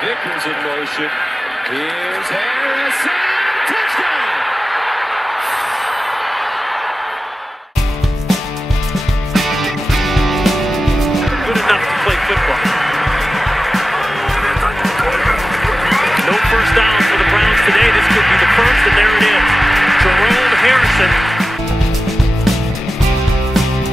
Vickers in motion. Here's Harrison. Touchdown!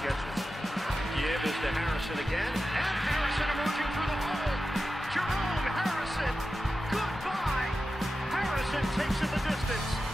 catches. Give is to Harrison again. And Harrison emerging through the hole. Jerome Harrison. Goodbye. Harrison takes it the distance.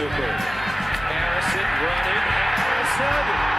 Over. Harrison running. Harrison